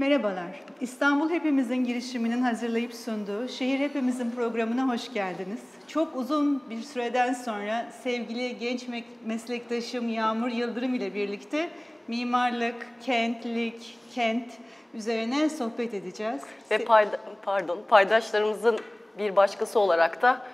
Merhabalar. İstanbul Hepimizin girişiminin hazırlayıp sunduğu Şehir Hepimizin programına hoş geldiniz. Çok uzun bir süreden sonra sevgili genç meslektaşım Yağmur Yıldırım ile birlikte mimarlık, kentlik, kent üzerine sohbet edeceğiz. Ve payda, pardon, paydaşlarımızın bir başkası olarak da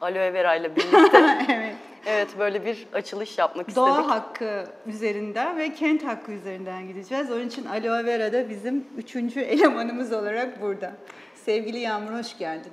aloe vera ile birlikte evet. Evet böyle bir açılış yapmak istedik. Doğa hakkı üzerinden ve kent hakkı üzerinden gideceğiz. Onun için aloe vera da bizim üçüncü elemanımız olarak burada. Sevgili Yağmur hoş geldin.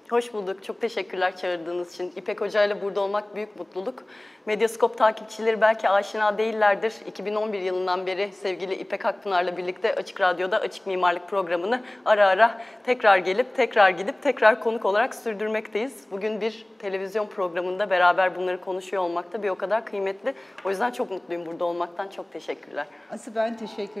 Hoş bulduk. Çok teşekkürler çağırdığınız için. İpek Hoca ile burada olmak büyük mutluluk. Medyaskop takipçileri belki aşina değillerdir. 2011 yılından beri sevgili İpek Akpınar'la birlikte Açık Radyo'da Açık Mimarlık programını ara ara tekrar gelip, tekrar gidip, tekrar konuk olarak sürdürmekteyiz. Bugün bir televizyon programında beraber bunları konuşuyor olmak da bir o kadar kıymetli. O yüzden çok mutluyum burada olmaktan. Çok teşekkürler. Asıl ben teşekkür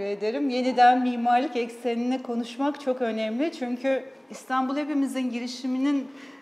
ederim. Yeniden mimarlık eksenine konuşmak çok önemli. Çünkü İstanbul Hepimizin girişiminin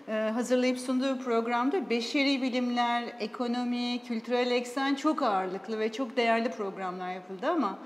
e, hazırlayıp sunduğu programda beşeri bilimler, ekonomi, kültürel eksen çok ağırlıklı ve çok değerli programlar yapıldı ama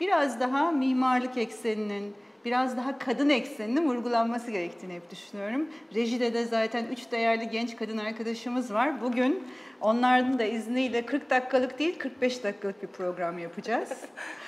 biraz daha mimarlık ekseninin, biraz daha kadın ekseninin vurgulanması gerektiğini hep düşünüyorum. Rejide de zaten üç değerli genç kadın arkadaşımız var. Bugün onların da izniyle 40 dakikalık değil 45 dakikalık bir program yapacağız.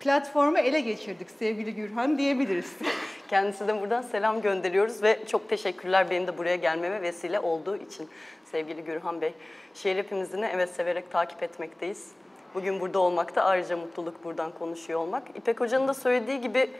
Platformu ele geçirdik sevgili Gürhan diyebiliriz. Kendisine buradan selam gönderiyoruz ve çok teşekkürler benim de buraya gelmeme vesile olduğu için sevgili Gürhan Bey. Şehir hepimizini evet severek takip etmekteyiz. Bugün burada olmak da ayrıca mutluluk buradan konuşuyor olmak. İpek Hoca'nın da söylediği gibi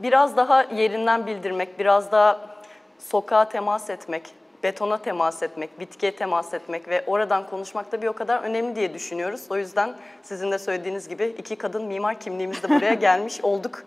biraz daha yerinden bildirmek, biraz daha sokağa temas etmek, betona temas etmek, bitkiye temas etmek ve oradan konuşmak da bir o kadar önemli diye düşünüyoruz. O yüzden sizin de söylediğiniz gibi iki kadın mimar kimliğimizle buraya gelmiş olduk.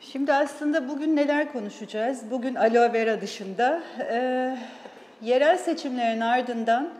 Şimdi aslında bugün neler konuşacağız? Bugün aloe vera dışında e, yerel seçimlerin ardından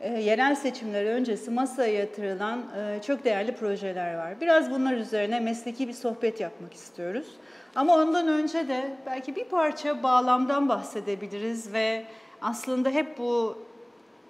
e, yerel seçimler öncesi masaya yatırılan e, çok değerli projeler var. Biraz bunlar üzerine mesleki bir sohbet yapmak istiyoruz. Ama ondan önce de belki bir parça bağlamdan bahsedebiliriz ve aslında hep bu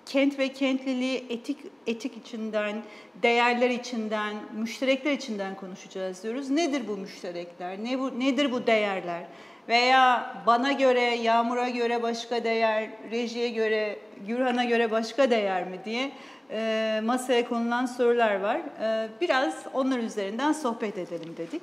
kent ve kentliliği etik etik içinden, değerler içinden, müşterekler içinden konuşacağız diyoruz. Nedir bu müşterekler? Ne bu nedir bu değerler? Veya bana göre, Yağmur'a göre başka değer, Reji'ye göre, Gürhan'a göre başka değer mi diye e, masaya konulan sorular var. E, biraz onlar üzerinden sohbet edelim dedik.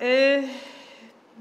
E,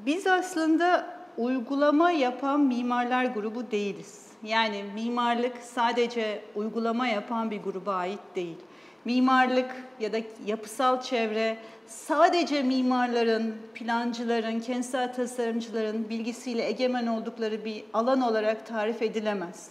biz aslında uygulama yapan mimarlar grubu değiliz. Yani mimarlık sadece uygulama yapan bir gruba ait değil. Mimarlık ya da yapısal çevre sadece mimarların, plancıların, kentsel tasarımcıların bilgisiyle egemen oldukları bir alan olarak tarif edilemez.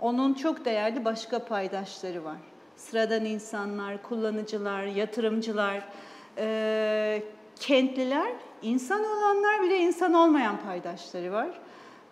Onun çok değerli başka paydaşları var. Sıradan insanlar, kullanıcılar, yatırımcılar, e, kentliler, insan olanlar bir de insan olmayan paydaşları var.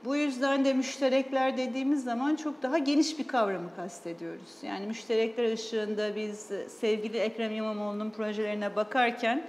Bu yüzden de müşterekler dediğimiz zaman çok daha geniş bir kavramı kastediyoruz. Yani müşterekler ışığında biz sevgili Ekrem İmamoğlu'nun projelerine bakarken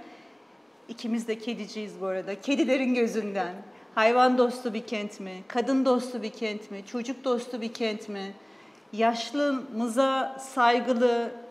ikimiz de kediciyiz bu arada. Kedilerin gözünden hayvan dostu bir kent mi, kadın dostu bir kent mi, çocuk dostu bir kent mi, yaşlımıza saygılı e,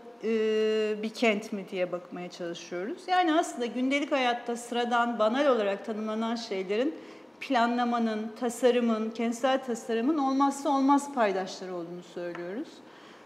bir kent mi diye bakmaya çalışıyoruz. Yani aslında gündelik hayatta sıradan, banal olarak tanımlanan şeylerin planlamanın, tasarımın, kentsel tasarımın olmazsa olmaz paydaşları olduğunu söylüyoruz.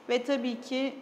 Ve tabii ki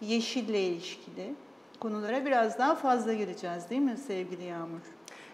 yeşille ilişkili konulara biraz daha fazla gireceğiz değil mi sevgili Yağmur?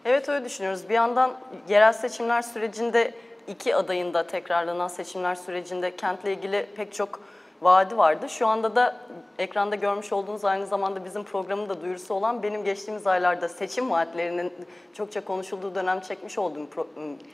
Evet öyle düşünüyoruz. Bir yandan yerel seçimler sürecinde iki adayın da tekrarlanan seçimler sürecinde kentle ilgili pek çok vaadi vardı. Şu anda da ekranda görmüş olduğunuz aynı zamanda bizim programın da duyurusu olan benim geçtiğimiz aylarda seçim vaatlerinin çokça konuşulduğu dönem çekmiş olduğum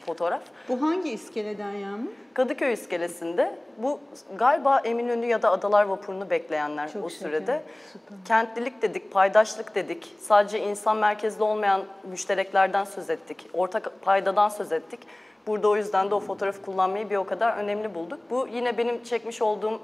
fotoğraf. Bu hangi iskeleden yani? Kadıköy iskelesinde. Bu galiba Eminönü ya da Adalar Vapuru'nu bekleyenler Çok o sürede. Süper. Kentlilik dedik, paydaşlık dedik. Sadece insan merkezli olmayan müştereklerden söz ettik. Ortak paydadan söz ettik. Burada o yüzden de o fotoğrafı kullanmayı bir o kadar önemli bulduk. Bu yine benim çekmiş olduğum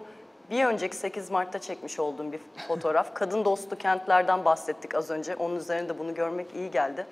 bir önceki 8 Mart'ta çekmiş olduğum bir fotoğraf. Kadın dostu kentlerden bahsettik az önce. Onun üzerinde bunu görmek iyi geldi.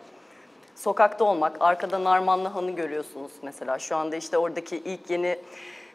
Sokakta olmak, arkada Narmanlı Han'ı görüyorsunuz mesela. Şu anda işte oradaki ilk yeni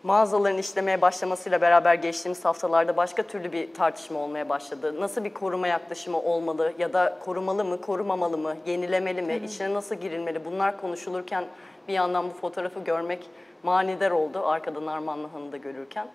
mağazaların işlemeye başlamasıyla beraber geçtiğimiz haftalarda başka türlü bir tartışma olmaya başladı. Nasıl bir koruma yaklaşımı olmalı ya da korumalı mı, korumamalı mı, yenilemeli mi, içine nasıl girilmeli bunlar konuşulurken bir yandan bu fotoğrafı görmek manidar oldu arkadan Armağanlı Han'ı da görürken.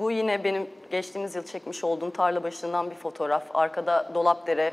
Bu yine benim geçtiğimiz yıl çekmiş olduğum tarla başından bir fotoğraf. Arkada Dolapdere,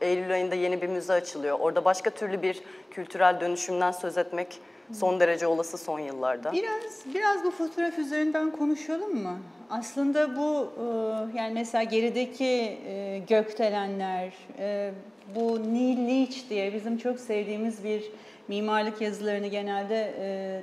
Eylül ayında yeni bir müze açılıyor. Orada başka türlü bir kültürel dönüşümden söz etmek son derece olası son yıllarda. Biraz biraz bu fotoğraf üzerinden konuşalım mı? Aslında bu e, yani mesela gerideki e, gökdelenler, e, bu Neil Leach diye bizim çok sevdiğimiz bir mimarlık yazılarını genelde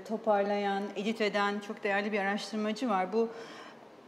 toparlayan, edit eden çok değerli bir araştırmacı var. Bu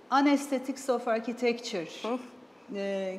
Anesthetics of Architecture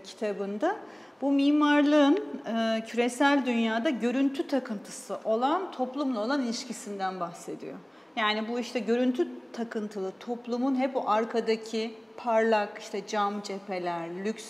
kitabında bu mimarlığın e, küresel dünyada görüntü takıntısı olan toplumla olan ilişkisinden bahsediyor. Yani bu işte görüntü takıntılı toplumun hep o arkadaki parlak işte cam cepheler, lüks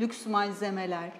lüks malzemeler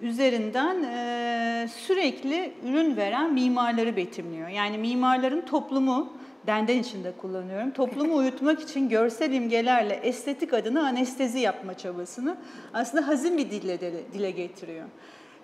üzerinden e, sürekli ürün veren mimarları betimliyor. Yani mimarların toplumu denden içinde kullanıyorum. Toplumu uyutmak için görsel imgelerle estetik adına anestezi yapma çabasını aslında hazin bir dille dile getiriyor.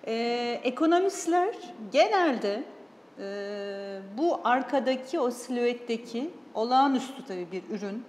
Ee, ekonomistler genelde e, bu arkadaki o silüetteki olağanüstü tabii bir ürün,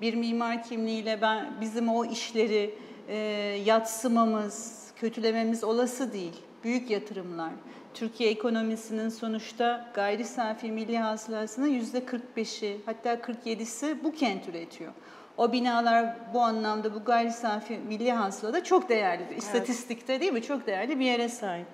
bir mimar kimliğiyle ben bizim o işleri e, yatsımamız, kötülememiz olası değil. Büyük yatırımlar. Türkiye ekonomisinin sonuçta gayri safi milli hasılasının yüzde 45'i hatta 47'si bu kent üretiyor. O binalar bu anlamda bu gayri safi milli hasılada çok değerli bir istatistikte değil mi? Çok değerli bir yere sahip.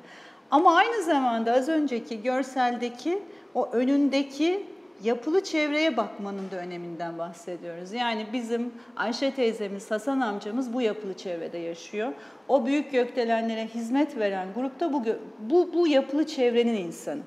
Ama aynı zamanda az önceki görseldeki o önündeki yapılı çevreye bakmanın da öneminden bahsediyoruz. Yani bizim Ayşe teyzemiz, Hasan amcamız bu yapılı çevrede yaşıyor. O büyük gökdelenlere hizmet veren grupta bu, bu, bu yapılı çevrenin insanı.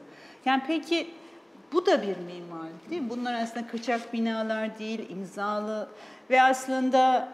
Yani peki bu da bir mimarlık değil mi? Bunlar aslında kaçak binalar değil, imzalı ve aslında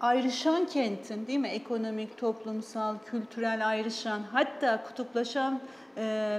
ayrışan kentin değil mi? Ekonomik, toplumsal, kültürel ayrışan hatta kutuplaşan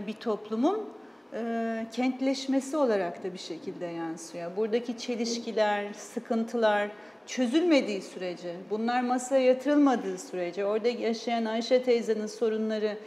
bir toplumun e, kentleşmesi olarak da bir şekilde yansıyor. Buradaki çelişkiler, sıkıntılar çözülmediği sürece, bunlar masaya yatırılmadığı sürece, orada yaşayan Ayşe teyzenin sorunları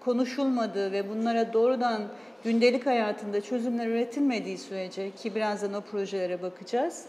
konuşulmadığı ve bunlara doğrudan gündelik hayatında çözümler üretilmediği sürece ki birazdan o projelere bakacağız.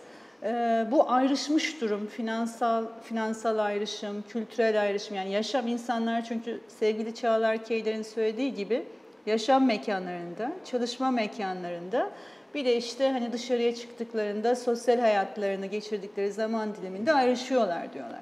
Bu ayrışmış durum, finansal finansal ayrışım, kültürel ayrışım yani yaşam insanlar çünkü sevgili Çağlar Keyler'in söylediği gibi yaşam mekanlarında, çalışma mekanlarında bir de işte hani dışarıya çıktıklarında sosyal hayatlarını geçirdikleri zaman diliminde ayrışıyorlar diyorlar.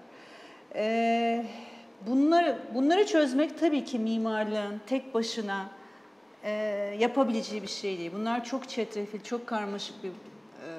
Ee, bunları, bunları çözmek tabii ki mimarlığın tek başına e, yapabileceği bir şey değil. Bunlar çok çetrefil, çok karmaşık bir e,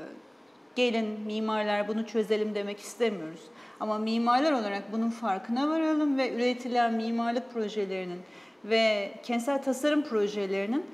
gelin mimarlar bunu çözelim demek istemiyoruz. Ama mimarlar olarak bunun farkına varalım ve üretilen mimarlık projelerinin ve kentsel tasarım projelerinin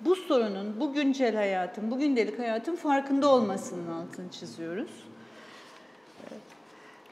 bu sorunun, bu güncel hayatın, bu gündelik hayatın farkında olmasının altını çiziyoruz.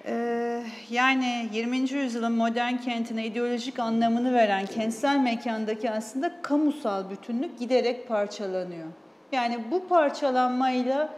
Ee, yani 20. yüzyılın modern kentine ideolojik anlamını veren kentsel mekandaki aslında kamusal bütünlük giderek parçalanıyor. Yani bu parçalanmayla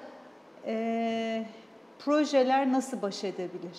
e, projeler nasıl baş edebilir?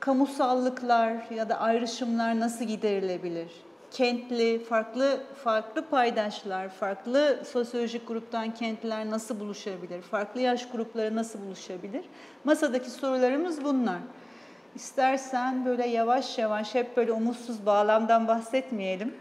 Kamusallıklar ya da ayrışımlar nasıl giderilebilir? Kentli, farklı farklı paydaşlar, farklı sosyolojik gruptan kentler nasıl buluşabilir? Farklı yaş grupları nasıl buluşabilir? Masadaki sorularımız bunlar. İstersen böyle yavaş yavaş hep böyle umutsuz bağlamdan bahsetmeyelim.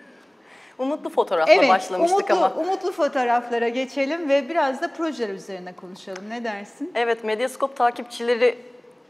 Umutlu fotoğrafla evet, başlamıştık umutlu, ama. umutlu fotoğraflara geçelim ve biraz da projeler üzerine konuşalım. Ne dersin? Evet, Medyaskop takipçileri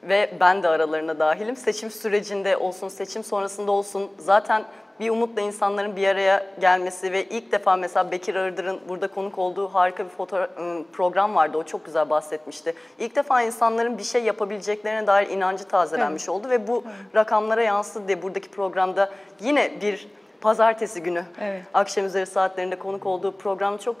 ve ben de aralarına dahilim. Seçim sürecinde olsun, seçim sonrasında olsun zaten bir umutla insanların bir araya gelmesi ve ilk defa mesela Bekir Ardır'ın burada konuk olduğu harika bir fotoğraf, ıı, program vardı. O çok güzel bahsetmişti. İlk defa insanların bir şey yapabileceklerine dair inancı tazelenmiş evet. oldu ve bu evet. rakamlara yansıdı diye buradaki programda yine bir pazartesi günü evet. akşam üzeri saatlerinde konuk olduğu programı çok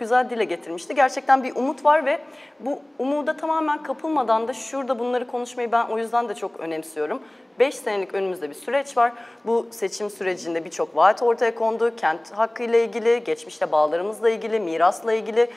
güzel dile getirmişti. Gerçekten bir umut var ve bu umuda tamamen kapılmadan da şurada bunları konuşmayı ben o yüzden de çok önemsiyorum. 5 senelik önümüzde bir süreç var. Bu seçim sürecinde birçok vaat ortaya kondu. Kent hakkı ile ilgili, geçmişte bağlarımızla ilgili, mirasla ilgili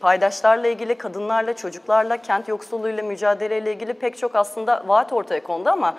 paydaşlarla ilgili, kadınlarla, çocuklarla, kent yoksulluğuyla mücadeleyle ilgili pek çok aslında vaat ortaya kondu ama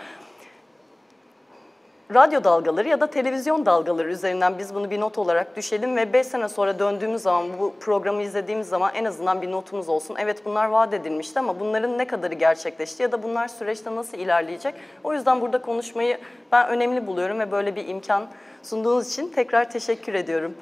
radyo dalgaları ya da televizyon dalgaları üzerinden biz bunu bir not olarak düşelim ve 5 sene sonra döndüğümüz zaman bu programı izlediğimiz zaman en azından bir notumuz olsun. Evet bunlar vaat edilmişti ama bunların ne kadarı gerçekleşti ya da bunlar süreçte nasıl ilerleyecek? O yüzden burada konuşmayı ben önemli buluyorum ve böyle bir imkan sunduğunuz için tekrar teşekkür ediyorum.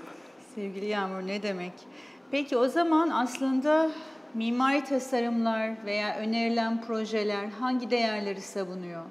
Sevgili Yağmur ne demek? Peki o zaman aslında mimari tasarımlar veya önerilen projeler hangi değerleri savunuyor?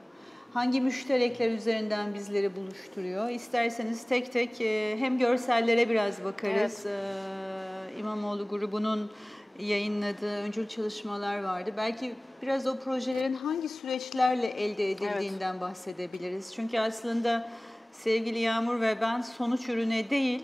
Hangi müşterekler üzerinden bizleri buluşturuyor? İsterseniz tek tek e, hem görsellere biraz bakarız. Evet. E, İmamoğlu grubunun yayınladığı öncül çalışmalar vardı. Belki biraz o projelerin hangi süreçlerle elde edildiğinden evet. bahsedebiliriz. Çünkü aslında sevgili Yağmur ve ben sonuç ürüne değil,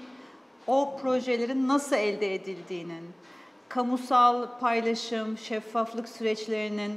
o projelerin nasıl elde edildiğinin, kamusal paylaşım, şeffaflık süreçlerinin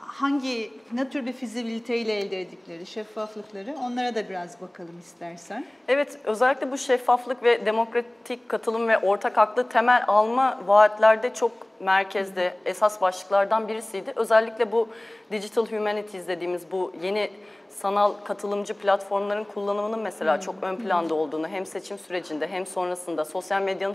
hangi, ne tür bir fizibiliteyle elde edikleri, şeffaflıkları onlara da biraz bakalım istersen. Evet, özellikle bu şeffaflık ve demokratik katılım ve ortak haklı temel alma vaatlerde çok merkezde, esas başlıklardan birisiydi. Özellikle bu Digital Humanities dediğimiz bu yeni sanal katılımcı platformların kullanımının mesela hmm. çok ön planda olduğunu hem seçim sürecinde hem sonrasında sosyal medyanın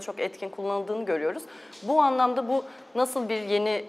çok etkin kullanıldığını görüyoruz. Bu anlamda bu nasıl bir yeni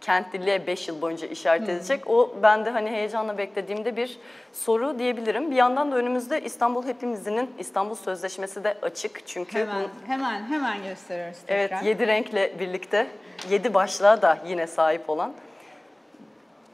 kentliliğe 5 yıl boyunca işaret hmm. edecek. O ben de hani heyecanla beklediğimde bir soru diyebilirim. Bir yandan da önümüzde İstanbul Hepimizinin İstanbul Sözleşmesi de açık. Çünkü hemen bu, hemen hemen gösteriyoruz tekrar. Evet, 7 renkle birlikte 7 başlığa da yine sahip olan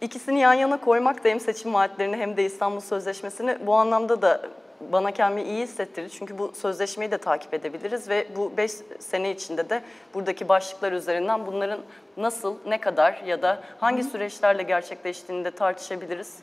İkisini yan yana koymak da hem seçim vaatlerini hem de İstanbul Sözleşmesi'ni bu anlamda da bana kendimi iyi hissettirir. Çünkü bu sözleşmeyi de takip edebiliriz ve bu 5 sene içinde de buradaki başlıklar üzerinden bunların nasıl, ne kadar ya da hangi süreçlerle gerçekleştiğini de tartışabiliriz.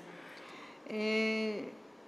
Ee,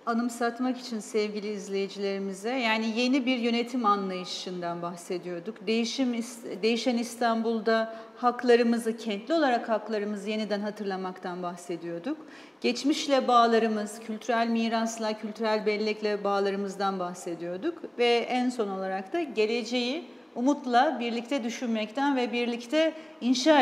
anımsatmak için sevgili izleyicilerimize yani yeni bir yönetim anlayışından bahsediyorduk. Değişim değişen İstanbul'da haklarımızı kentli olarak haklarımızı yeniden hatırlamaktan bahsediyorduk. Geçmişle bağlarımız, kültürel mirasla, kültürel bellekle bağlarımızdan bahsediyorduk ve en son olarak da geleceği umutla birlikte düşünmekten ve birlikte inşa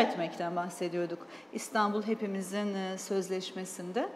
etmekten bahsediyorduk İstanbul Hepimizin e, sözleşmesinde.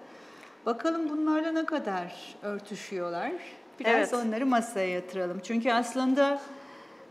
Bakalım bunlarla ne kadar örtüşüyorlar. Biraz evet. onları masaya yatıralım. Çünkü aslında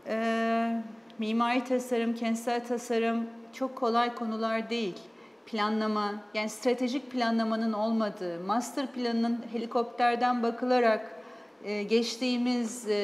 e, mimari tasarım, kentsel tasarım çok kolay konular değil. Planlama, yani stratejik planlamanın olmadığı, master planının helikopterden bakılarak e, geçtiğimiz e,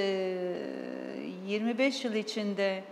25 yıl içinde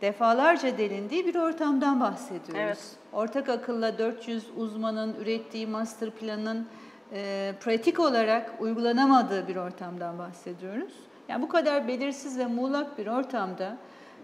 defalarca delindiği bir ortamdan bahsediyoruz. Evet. Ortak akılla 400 uzmanın ürettiği master planın e, pratik olarak uygulanamadığı bir ortamdan bahsediyoruz. Yani bu kadar belirsiz ve muğlak bir ortamda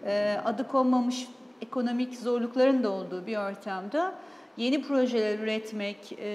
e, adı konmamış ekonomik zorlukların da olduğu bir ortamda yeni projeler üretmek e,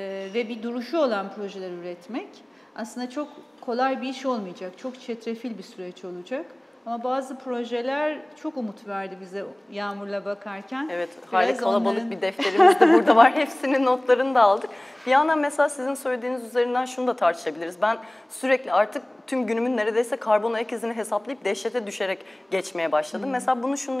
ve bir duruşu olan projeler üretmek aslında çok kolay bir iş olmayacak. Çok çetrefil bir süreç olacak. Ama bazı projeler çok umut verdi bize Yağmur'la bakarken. Evet, hayli kalabalık onların... bir defterimiz de burada var. Hepsinin notlarını da aldık. Bir yandan mesela sizin söylediğiniz üzerinden şunu da tartışabiliriz. Ben sürekli artık tüm günümün neredeyse karbon ayak izini hesaplayıp dehşete düşerek geçmeye başladım. Hmm. Mesela bunu şunun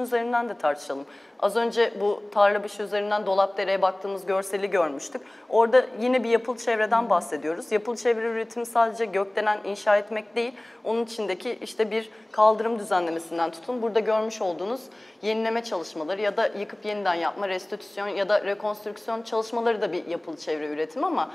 üzerinden de tartışalım. Az önce bu Tarlabaşı üzerinden Dolapdere'ye baktığımız görseli görmüştük. Orada yine bir yapıl çevreden hmm. bahsediyoruz. Yapıl çevre üretimi sadece gökdelen inşa etmek değil, onun içindeki işte bir kaldırım düzenlemesinden tutun. Burada görmüş olduğunuz yenileme çalışmaları ya da yıkıp yeniden yapma, restitüsyon ya da rekonstrüksiyon çalışmaları da bir yapılı çevre üretimi ama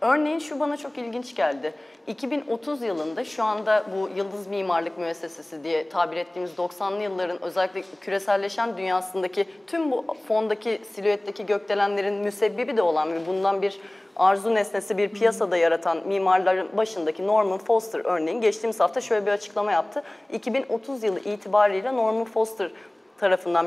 Örneğin şu bana çok ilginç geldi. 2030 yılında şu anda bu yıldız mimarlık müessesesi diye tabir ettiğimiz 90'lı yılların özellikle küreselleşen dünyasındaki tüm bu fondaki silüetteki gökdelenlerin müsebbibi de olan ve bundan bir arzu nesnesi bir piyasada yaratan mimarların başındaki Norman Foster örneğin geçtiğimiz hafta şöyle bir açıklama yaptı. 2030 yılı itibariyle Norman Foster tarafından,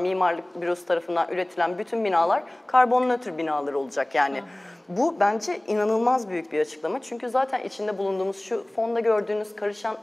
mimarlık bürosu tarafından üretilen bütün binalar karbon nötr binalar olacak yani. Bu bence inanılmaz büyük bir açıklama. Çünkü zaten içinde bulunduğumuz şu fonda gördüğünüz karışan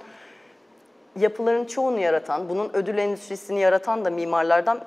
yapıların çoğunu yaratan, bunun ödül endüstrisini yaratan da mimarlardan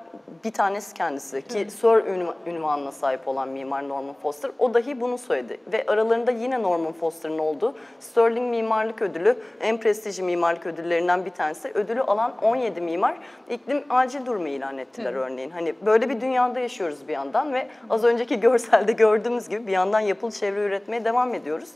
bir tanesi kendisi. Ki Sir ünva- ünvanına sahip olan mimar Norman Foster. O dahi bunu söyledi. Ve aralarında yine Norman Foster'ın olduğu Sterling Mimarlık Ödülü, en prestijli mimarlık ödüllerinden bir tanesi. Ödülü alan 17 mimar iklim acil durumu ilan ettiler örneğin. Hani böyle bir dünyada yaşıyoruz bir yandan ve az önceki görselde gördüğümüz gibi bir yandan yapılı çevre üretmeye devam ediyoruz.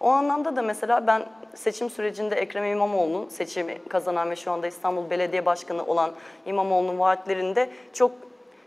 O anlamda da mesela ben seçim sürecinde Ekrem İmamoğlu'nun seçimi kazanan ve şu anda İstanbul Belediye Başkanı olan İmamoğlu'nun vaatlerinde çok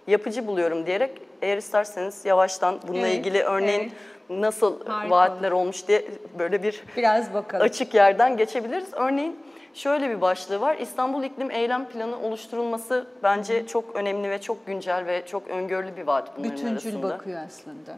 yapıcı buluyorum diyerek eğer isterseniz yavaştan bununla Evet, ilgili örneğin evet. nasıl Harika vaatler olmuş diye böyle bir Biraz bakalım. açık yerden geçebiliriz. Örneğin şöyle bir başlığı var. İstanbul İklim Eylem Planı oluşturulması bence çok önemli ve çok güncel ve çok öngörülü bir vaat bunların Bütüncül arasında. bakıyor aslında.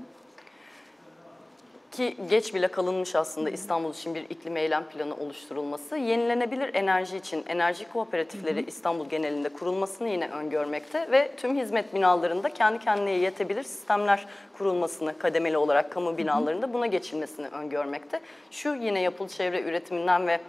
Ki geç bile kalınmış aslında İstanbul için bir iklim eylem planı oluşturulması. Yenilenebilir enerji için enerji kooperatifleri İstanbul genelinde kurulmasını yine öngörmekte ve tüm hizmet binalarında kendi kendine yetebilir sistemler kurulmasını kademeli olarak kamu binalarında buna geçilmesini öngörmekte. Şu yine yapılı çevre üretiminden ve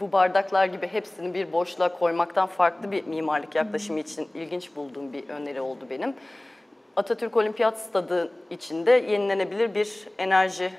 bu bardaklar gibi hepsini bir boşluğa koymaktan farklı bir mimarlık yaklaşımı için ilginç bulduğum bir öneri oldu benim. Atatürk Olimpiyat Stadı içinde yenilenebilir bir enerji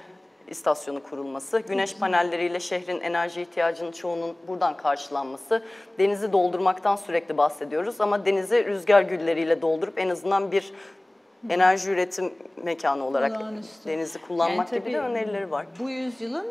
istasyonu kurulması, güneş panelleriyle şehrin enerji ihtiyacının çoğunun buradan karşılanması, denizi doldurmaktan sürekli bahsediyoruz ama denizi rüzgar gülleriyle doldurup en azından bir enerji üretim mekanı olarak Olağanüstü. denizi kullanmak Yani gibi de önerileri var. Bu yüzyılın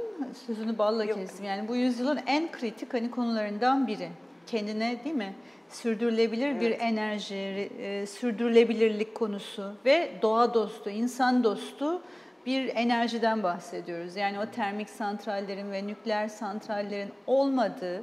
sözünü balla kestim. Yani bu yüzyılın en kritik hani konularından biri. Kendine değil mi? Sürdürülebilir bir enerji, e, sürdürülebilirlik konusu ve doğa dostu, insan dostu bir enerjiden bahsediyoruz. Yani o termik santrallerin ve nükleer santrallerin olmadığı,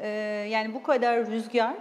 e, yani bu kadar rüzgar,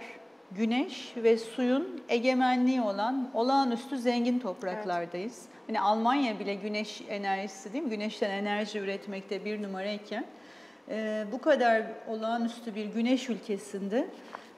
güneş ve suyun egemenliği olan olağanüstü zengin topraklardayız. Hani Almanya bile güneş enerjisi değil mi? Güneşten enerji üretmekte bir numarayken e, bu kadar olağanüstü bir güneş ülkesinde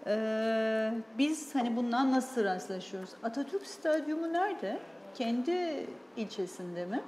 e, biz hani bundan nasıl rastlaşıyoruz? Atatürk Stadyumu nerede? Kendi ilçesinde mi?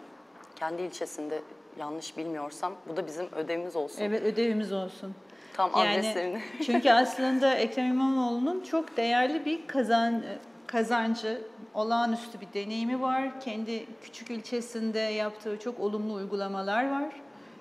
Kendi ilçesinde yanlış bilmiyorsam bu da bizim ödevimiz olsun. Evet ödevimiz olsun. Tam adreslerini. çünkü aslında Ekrem İmamoğlu'nun çok değerli bir kazan kazancı, olağanüstü bir deneyimi var. Kendi küçük ilçesinde yaptığı çok olumlu uygulamalar var.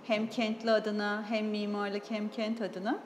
Hem kentli adına, hem mimarlık, hem kent adına.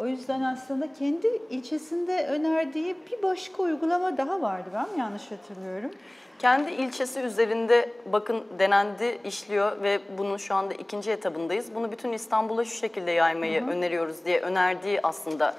O yüzden aslında kendi ilçesinde önerdiği bir başka uygulama daha vardı. Ben mi yanlış hatırlıyorum? Kendi ilçesi üzerinde bakın denendi, işliyor ve bunun şu anda ikinci etabındayız. Bunu bütün İstanbul'a şu şekilde yaymayı öneriyoruz diye önerdiği aslında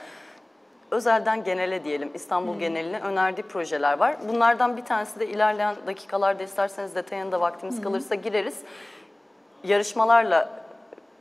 özelden genele diyelim, İstanbul geneline önerdiği projeler var. Bunlardan bir tanesi de ilerleyen dakikalarda isterseniz detayına da vaktimiz kalırsa gireriz. Yarışmalarla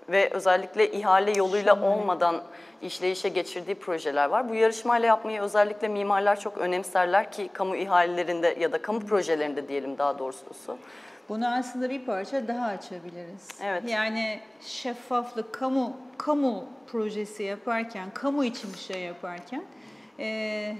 ve özellikle ihale yoluyla olmadan işleyişe geçirdiği projeler var. Bu yarışmayla yapmayı özellikle mimarlar çok önemserler ki kamu ihalelerinde ya da kamu projelerinde diyelim daha doğrusu. Bunu aslında bir parça daha açabiliriz. Evet. Yani şeffaflık, kamu kamu projesi yaparken, kamu için bir şey yaparken eee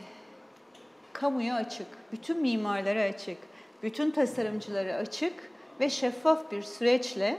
kamuya açık, bütün mimarlara açık, bütün tasarımcılara açık ve şeffaf bir süreçle e,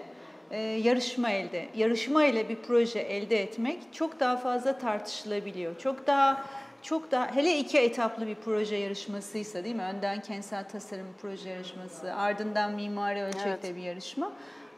yarışma elde, yarışma ile bir proje elde etmek çok daha fazla tartışılabiliyor. Çok daha çok daha hele iki etaplı bir proje yarışmasıysa değil mi? Önden kentsel tasarım proje yarışması, ardından mimari ölçekte Evet. bir yarışma.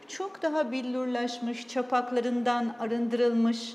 Çok daha billurlaşmış, çapaklarından arındırılmış,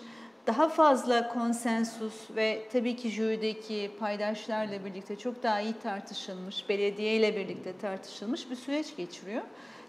daha fazla konsensus ve tabii ki jürideki paydaşlarla birlikte çok daha iyi tartışılmış, belediye ile birlikte tartışılmış bir süreç geçiriyor.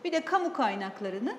Bir de kamu kaynaklarını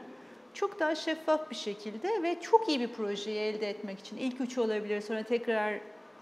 çok daha şeffaf bir şekilde ve çok iyi bir projeyi elde etmek için ilk üç olabilir, sonra tekrar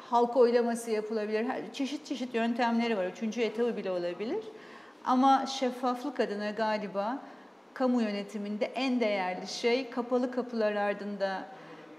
halk oylaması yapılabilir. Her, çeşit çeşit yöntemleri var. Üçüncü etabı bile olabilir. Ama şeffaflık adına galiba kamu yönetiminde en değerli şey kapalı kapılar ardında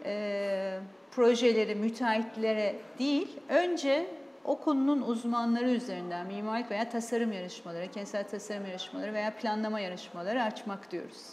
e, projeleri müteahhitlere değil, önce o konunun uzmanları üzerinden mimarlık veya tasarım yarışmaları, kentsel tasarım yarışmaları veya planlama yarışmaları açmak diyoruz.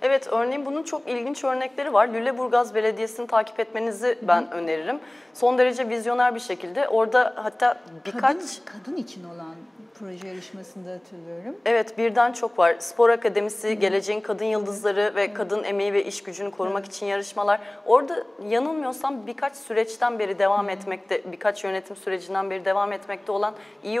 Evet, örneğin bunun çok ilginç örnekleri var. Lüleburgaz Belediyesi'ni takip etmenizi ben öneririm. Son derece vizyoner bir şekilde. Orada hatta birkaç... Kadın, kadın için olan proje yarışmasında hatırlıyorum. Evet, birden çok var. Spor Akademisi, Geleceğin Kadın Yıldızları ve Kadın Emeği ve İş Gücünü Korumak için yarışmalar. Orada yanılmıyorsam birkaç süreçten beri devam etmekte, birkaç yönetim sürecinden beri devam etmekte olan iyi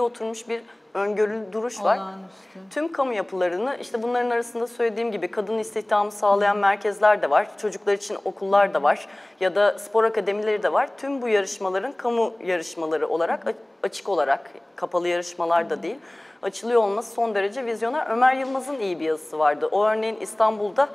oturmuş bir öngörülü duruş var. Olağanüstü. Tüm kamu yapılarını işte bunların arasında söylediğim gibi kadın istihdamı sağlayan merkezler de var. Çocuklar için okullar da var ya da spor akademileri de var. Tüm bu yarışmaların kamu yarışmaları olarak açık olarak kapalı yarışmalar da değil açılıyor olması son derece vizyoner. Ömer Yılmaz'ın iyi bir yazısı vardı. O örneğin İstanbul'da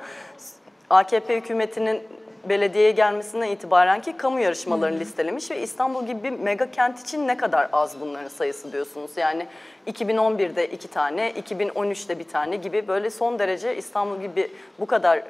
AKP hükümetinin belediyeye gelmesinden itibaren ki kamu yarışmalarını listelemiş ve İstanbul gibi bir mega kent için ne kadar az bunların sayısı diyorsunuz. Yani 2011'de iki tane, 2013'te bir tane gibi böyle son derece İstanbul gibi bu kadar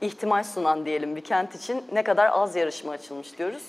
ihtimal sunan diyelim bir kent için ne kadar az yarışma açılmış diyoruz.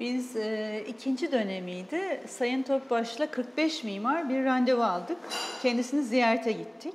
Biz e, ikinci dönemiydi. Sayın Topbaş'la 45 mimar bir randevu aldık. Kendisini ziyarete gittik.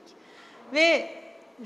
Ve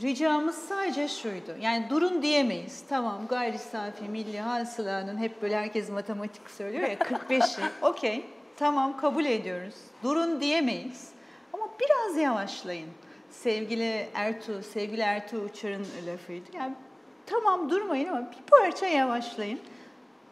ricamız sadece şuydu. Yani durun diyemeyiz. Tamam gayri safi milli hasılanın hep böyle herkes matematik söylüyor ya 45'i. Okey. Tamam kabul ediyoruz. Durun diyemeyiz. Ama biraz yavaşlayın. Sevgili Ertuğ, sevgili Ertuğ Uçar'ın lafıydı. Yani tamam durmayın ama bir parça yavaşlayın.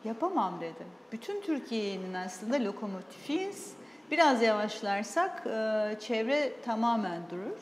Yapamam dedi. Bütün Türkiye'nin aslında lokomotifiyiz. Biraz yavaşlarsak e, çevre tamamen durur.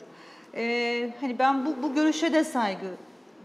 E, hani ben bu, bu görüşe de saygı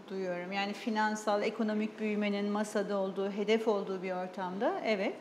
duyuyorum. Yani finansal, ekonomik büyümenin masada olduğu, hedef olduğu bir ortamda evet.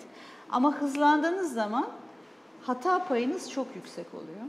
Ama hızlandığınız zaman hata payınız çok yüksek oluyor.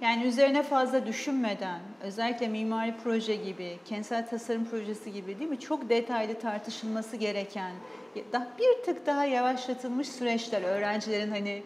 Yani üzerine fazla düşünmeden, özellikle mimari proje gibi, kentsel tasarım projesi gibi değil mi? Çok detaylı tartışılması gereken, daha bir tık daha yavaşlatılmış süreçler. Öğrencilerin hani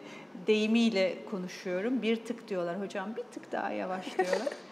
deyimiyle konuşuyorum. Bir tık diyorlar hocam, bir tık daha yavaş diyorlar.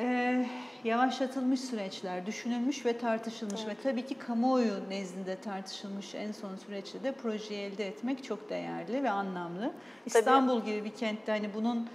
ee, yavaşlatılmış süreçler, düşünülmüş ve tartışılmış evet. ve tabii ki kamuoyu nezdinde tartışılmış en son süreçte de projeyi elde etmek çok değerli ve anlamlı. İstanbul tabii. gibi bir kentte hani bunun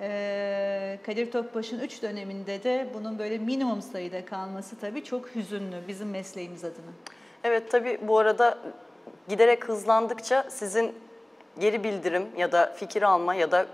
ee, Kadir Topbaş'ın üç döneminde de bunun böyle minimum sayıda kalması tabii çok hüzünlü bizim mesleğimiz adına. Evet tabii bu arada giderek hızlandıkça sizin geri bildirim ya da fikir alma ya da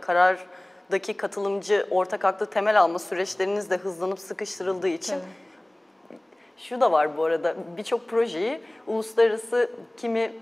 karardaki katılımcı ortak aklı temel alma süreçleriniz de hızlanıp sıkıştırıldığı için tabii. şu da var bu arada birçok projeyi uluslararası kimi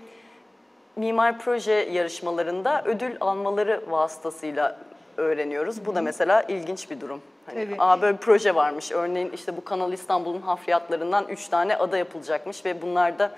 mimar proje yarışmalarında ödül almaları vasıtasıyla öğreniyoruz. Bu da mesela ilginç bir durum. Hani, Tabii. aa böyle bir proje varmış. Örneğin işte bu Kanal İstanbul'un hafriyatlarından üç tane ada yapılacakmış ve bunlarda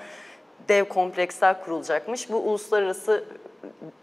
dev kompleksler kurulacakmış. Bu uluslararası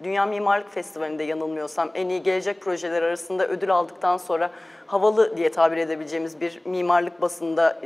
Dünya Mimarlık Festivali'nde yanılmıyorsam en iyi gelecek projeler arasında ödül aldıktan sonra havalı diye tabir edebileceğimiz bir mimarlık basında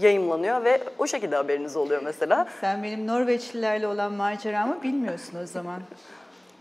yayımlanıyor ve o şekilde haberiniz oluyor mesela. Sen benim Norveçlilerle olan maceramı bilmiyorsun o zaman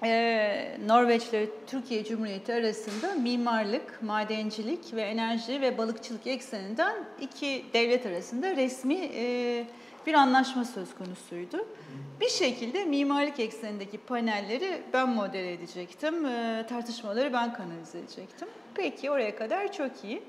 e, Norveç ile Türkiye Cumhuriyeti arasında mimarlık, madencilik ve enerji ve balıkçılık ekseninden iki devlet arasında resmi e, bir anlaşma söz konusuydu. Bir şekilde mimarlık eksenindeki panelleri ben model edecektim, e, tartışmaları ben kanalize edecektim. Peki oraya kadar çok iyi.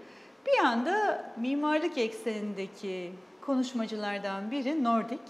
Bir anda mimarlık eksenindeki konuşmacılardan biri Nordik.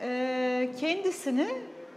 E, kendisini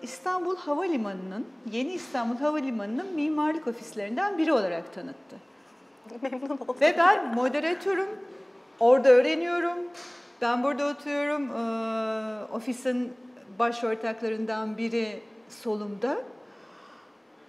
İstanbul Havalimanı'nın, Yeni İstanbul Havalimanı'nın mimarlık ofislerinden biri olarak tanıttı. Memnun oldum. Ve ben moderatörüm, orada öğreniyorum. Ben burada oturuyorum, ee, ofisin baş ortaklarından biri solumda.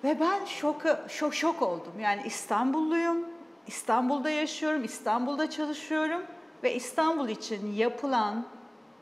Ve ben şok, şok, şok oldum. Yani İstanbulluyum, İstanbul'da yaşıyorum, İstanbul'da çalışıyorum ve İstanbul için yapılan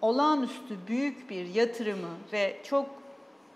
olağanüstü büyük bir yatırımı ve çok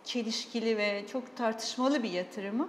çelişkili ve çok tartışmalı bir yatırımı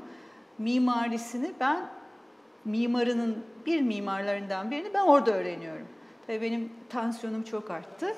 mimarisini ben mimarının bir mimarlarından birini ben orada öğreniyorum. Tabii benim tansiyonum çok arttı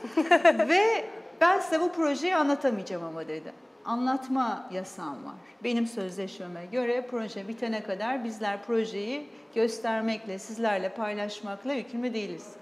ve ben size bu projeyi anlatamayacağım ama dedi. Anlatma yasam var. Benim sözleşmeme göre proje bitene kadar bizler projeyi göstermekle, sizlerle paylaşmakla yükümlü değiliz.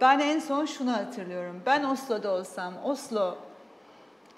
Ben en son şunu hatırlıyorum. Ben Oslo'da olsam, Oslo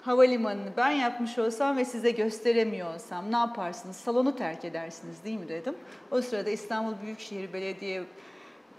havalimanını ben yapmış olsam ve size gösteremiyor olsam ne yaparsınız? Salonu terk edersiniz değil mi dedim. O sırada İstanbul Büyükşehir Belediye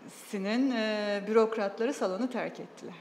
Belediyesi'nin e, bürokratları salonu terk ettiler.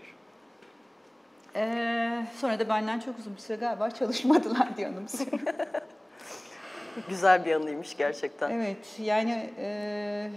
E, sonra da benden çok uzun bir süre galiba çalışmadılar diye anımsıyorum. Güzel bir anıymış gerçekten. evet, yani e,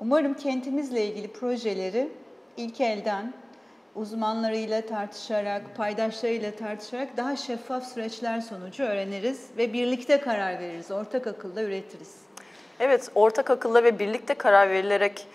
umarım kentimizle ilgili projeleri ilk elden uzmanlarıyla tartışarak, paydaşlarıyla tartışarak daha şeffaf süreçler sonucu öğreniriz ve birlikte karar veririz, ortak akılla üretiriz. Evet, ortak akılla ve birlikte karar verilerek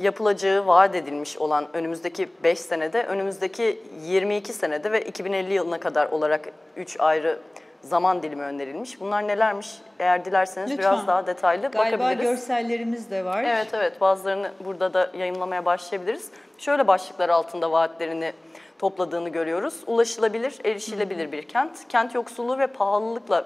yapılacağı vaat edilmiş olan önümüzdeki 5 senede, önümüzdeki 22 senede ve 2050 yılına kadar olarak 3 ayrı zaman dilimi önerilmiş. Bunlar nelermiş? Eğer dilerseniz Lütfen. biraz daha detaylı Galiba bakabiliriz. görsellerimiz de var. Evet evet bazılarını burada da yayınlamaya başlayabiliriz. Şöyle başlıklar altında vaatlerini topladığını görüyoruz. Ulaşılabilir, erişilebilir bir kent, kent yoksulluğu ve pahalılıkla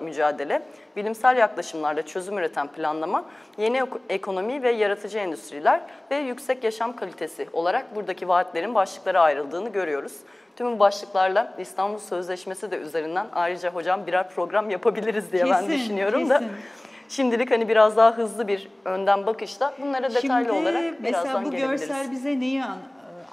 mücadele, bilimsel yaklaşımlarla çözüm üreten planlama, yeni ek- ekonomi ve yaratıcı endüstriler ve yüksek yaşam kalitesi olarak buradaki vaatlerin başlıklara ayrıldığını görüyoruz. Tüm bu başlıklarla İstanbul Sözleşmesi de üzerinden ayrıca hocam birer program yapabiliriz diye ben Kesin, düşünüyorum da. kesin. Şimdilik hani biraz daha hızlı bir önden bakışla bunlara detaylı Şimdi olarak birazdan mesela bu gelebiliriz. görsel bize neyi an-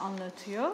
anlatıyor?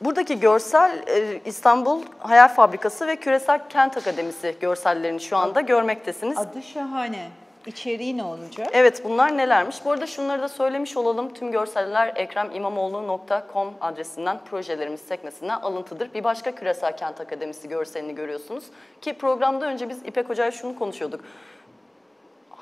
Buradaki görsel e, İstanbul Hayal Fabrikası ve Küresel Kent Akademisi görsellerini şu anda görmektesiniz. Adı şahane. İçeriği ne olacak? Evet bunlar nelermiş? Bu arada şunları da söylemiş olalım. Tüm görseller ekremimamoğlu.com adresinden projelerimiz sekmesinden alıntıdır. Bir başka Küresel Kent Akademisi görselini görüyorsunuz. Ki programda önce biz İpek Hoca'ya şunu konuşuyorduk.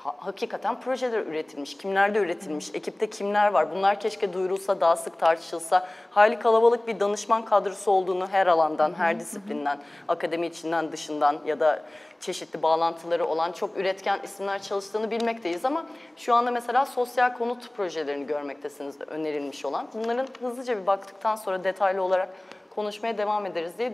Ha- hakikaten projeler üretilmiş, kimlerde üretilmiş, ekipte kimler var? Bunlar keşke duyurulsa, daha sık tartışılsa. Hayli kalabalık bir danışman kadrosu olduğunu her alandan, her disiplinden, akademi içinden, dışından ya da çeşitli bağlantıları olan çok üretken isimler çalıştığını bilmekteyiz ama şu anda mesela sosyal konut projelerini görmektesiniz önerilmiş olan. Bunların hızlıca bir baktıktan sonra detaylı olarak konuşmaya devam ederiz diye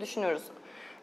düşünüyoruz.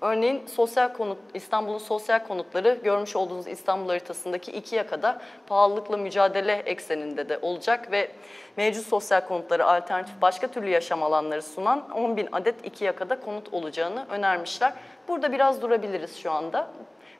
Örneğin sosyal konut, İstanbul'un sosyal konutları görmüş olduğunuz İstanbul haritasındaki iki yakada pahalılıkla mücadele ekseninde de olacak ve mevcut sosyal konutları alternatif başka türlü yaşam alanları sunan 10 bin adet iki yakada konut olacağını önermişler. Burada biraz durabiliriz şu anda.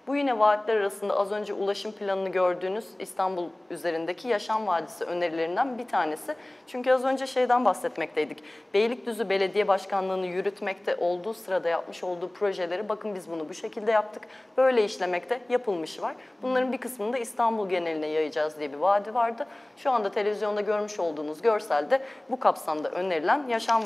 Bu yine vaatler arasında az önce ulaşım planını gördüğünüz İstanbul üzerindeki yaşam vadisi önerilerinden bir tanesi. Çünkü az önce şeyden bahsetmekteydik. Beylikdüzü Belediye Başkanlığı'nı yürütmekte olduğu sırada yapmış olduğu projeleri bakın biz bunu bu şekilde yaptık. Böyle işlemekte yapılmış var. Bunların bir kısmını da İstanbul geneline yayacağız diye bir vaadi vardı. Şu anda televizyonda görmüş olduğunuz görselde bu kapsamda önerilen Yaşam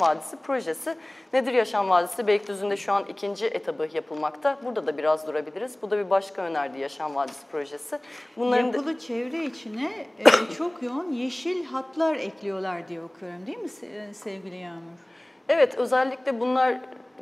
Vadisi projesi. Nedir Yaşam Vadisi? Beylikdüzü'nde şu an ikinci etabı yapılmakta. Burada da biraz durabiliriz. Bu da bir başka önerdi Yaşam Vadisi projesi. Bunların da- Yapılı çevre içine e, çok yoğun yeşil hatlar ekliyorlar diye okuyorum değil mi se- sevgili Yağmur? Evet, özellikle bunlar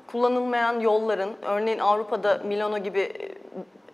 kullanılmayan yolların, örneğin Avrupa'da Milano gibi e,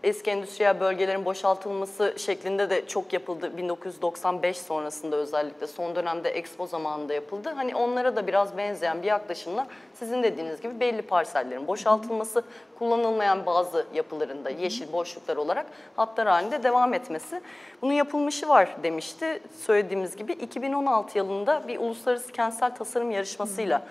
eski endüstriyel bölgelerin boşaltılması şeklinde de çok yapıldı. 1995 sonrasında özellikle son dönemde Expo zamanında yapıldı. Hani onlara da biraz benzeyen bir yaklaşımla sizin dediğiniz gibi belli parsellerin boşaltılması, kullanılmayan bazı yapılarında yeşil boşluklar olarak hatlar halinde devam etmesi. Bunun yapılmışı var demişti. Söylediğimiz gibi 2016 yılında bir uluslararası kentsel tasarım yarışmasıyla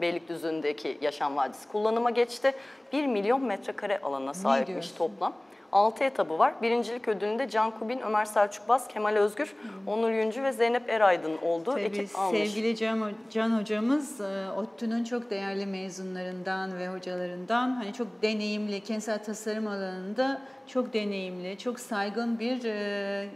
Beylikdüzü'ndeki Yaşam Vadisi kullanıma geçti. 1 milyon metrekare alana sahipmiş toplam. 6 etabı var. Birincilik ödülünde Can Kubin, Ömer Selçuk Baz, Kemal Özgür, Onur Yüncü ve Zeynep Eraydın olduğu Tabii ekip almış. sevgili Can, Can hocamız e, ODTÜ'nün çok değerli mezunlarından ve hocalarından hani çok deneyimli, kentsel tasarım alanında çok deneyimli, çok saygın bir e,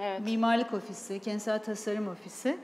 Evet. mimarlık ofisi, kentsel tasarım ofisi.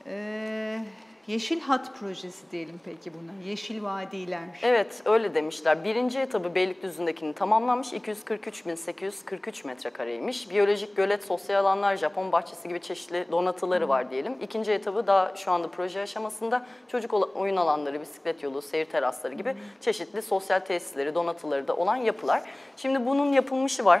E, Yeşil Hat projesi diyelim peki buna, Yeşil Vadiler. Evet öyle demişler. Birinci etabı Beylikdüzü'ndekini tamamlamış. 243.843 metrekareymiş. Biyolojik gölet, sosyal alanlar, Japon bahçesi gibi çeşitli donatıları var diyelim. İkinci etabı daha şu anda proje aşamasında. Çocuk oyun alanları, bisiklet yolu, seyir terasları gibi çeşitli sosyal tesisleri, donatıları da olan yapılar. Şimdi bunun yapılmışı var.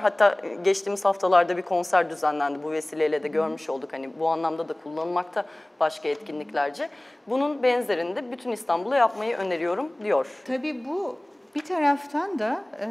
Hatta e, geçtiğimiz haftalarda bir konser düzenlendi. Bu vesileyle de görmüş olduk. Hani bu anlamda da kullanılmakta başka etkinliklerce. Bunun benzerini de bütün İstanbul'a yapmayı öneriyorum diyor. Tabii bu bir taraftan da e,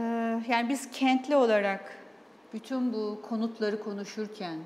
yani biz kentli olarak bütün bu konutları konuşurken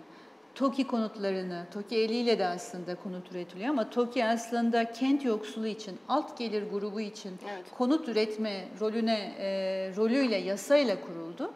TOKİ konutlarını, TOKİ eliyle de aslında konut üretiliyor ama TOKİ aslında kent yoksulu için, alt gelir grubu için Evet. konut üretme rolüne, e, rolüyle, yasayla kuruldu.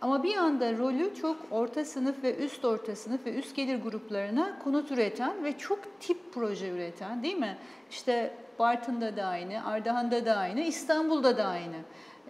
Ama bir anda rolü çok orta sınıf ve üst orta sınıf ve üst gelir gruplarına konut üreten ve çok tip proje üreten değil mi? İşte Bartın'da da aynı, Ardahan'da da aynı, İstanbul'da da aynı.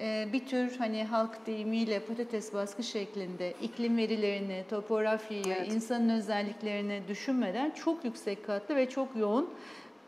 Ee, bir tür hani halk deyimiyle patates baskı şeklinde iklim verilerini, topografyayı, evet. insanın özelliklerini düşünmeden çok yüksek katlı ve çok yoğun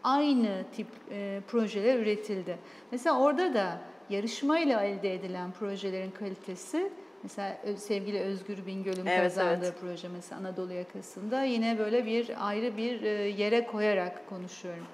aynı tip e, projeler üretildi. Mesela orada da yarışmayla elde edilen projelerin kalitesi Mesela sevgili Özgür Bingöl'ün evet, kazandığı evet. proje mesela Anadolu yakasında yine böyle bir ayrı bir e, yere koyarak konuşuyorum.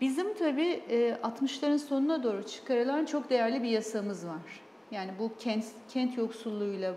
Bizim tabii 60'ların e, sonuna doğru çıkarılan çok değerli bir yasamız var. Yani bu kent, kent yoksulluğuyla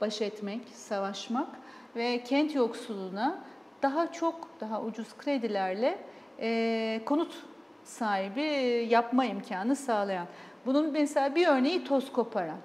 baş etmek, savaşmak ve kent yoksulluğuna daha çok daha ucuz kredilerle e, konut sahibi yapma imkanı sağlayan. Bunun mesela bir örneği toz koparan.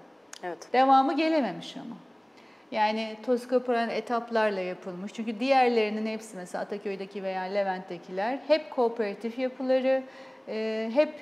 Evet. Devamı gelememiş ama. Yani toz koparan etaplarla yapılmış. Çünkü diğerlerinin hepsi mesela Ataköy'deki veya Levent'tekiler hep kooperatif yapıları, e, hep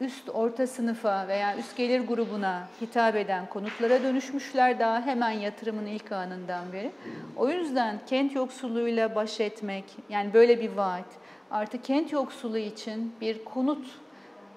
üst orta sınıfa veya üst gelir grubuna hitap eden konutlara dönüşmüşler daha hemen yatırımın ilk anından beri. O yüzden kent yoksulluğuyla baş etmek, yani böyle bir vaat, artı kent yoksulluğu için bir konut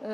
e,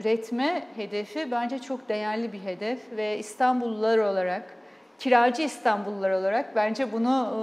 üretme hedefi bence çok değerli bir hedef ve İstanbullular olarak, kiracı İstanbullular olarak bence bunu e,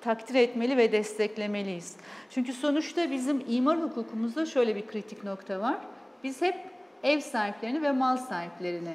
takdir etmeli ve desteklemeliyiz. Çünkü sonuçta bizim imar hukukumuzda şöyle bir kritik nokta var. Biz hep ev sahiplerini ve mal sahiplerini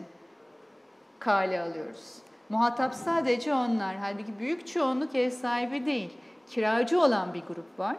kale alıyoruz. Muhatap sadece onlar. Halbuki büyük çoğunluk ev sahibi değil. Kiracı olan bir grup var.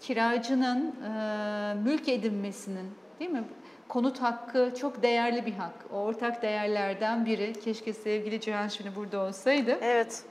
Kiracının e, mülk edinmesinin, değil mi? Konut hakkı çok değerli bir hak. O ortak değerlerden biri. Keşke sevgili Cihan şimdi burada olsaydı. Evet.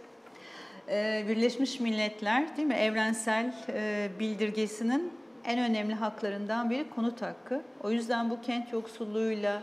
Ee, Birleşmiş Milletler değil mi? Evrensel e, bildirgesinin en önemli haklarından biri konut hakkı. O yüzden bu kent yoksulluğuyla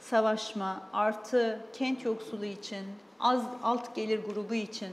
savaşma artı kent yoksulu için az alt gelir grubu için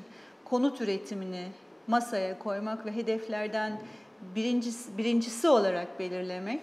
konut üretimini masaya koymak ve hedeflerden birincisi, birincisi olarak belirlemek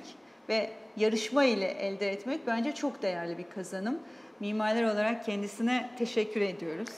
ve yarışma ile elde etmek bence çok değerli bir kazanım. Mimarlar olarak kendisine teşekkür ediyoruz.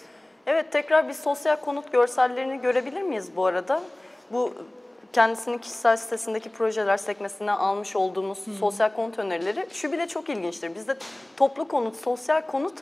Evet tekrar bir sosyal konut görsellerini görebilir miyiz bu arada? Bu kendisinin kişisel sitesindeki projeler sekmesinden almış olduğumuz hmm. sosyal konut önerileri şu bile çok ilginçtir. Bizde toplu konut, sosyal konut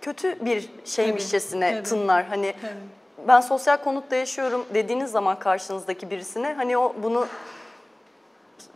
kötü bir şeymişçesine tabii, tınlar. Hani tabii. ben sosyal konutta yaşıyorum dediğiniz zaman karşınızdaki birisine hani o bunu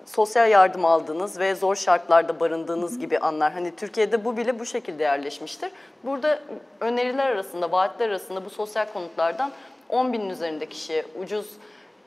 sosyal yardım aldığınız ve zor şartlarda barındığınız gibi anlar. Hani Türkiye'de bu bile bu şekilde yerleşmiştir. Burada öneriler arasında, vaatler arasında bu sosyal konutlardan 10 binin üzerinde kişiye ucuz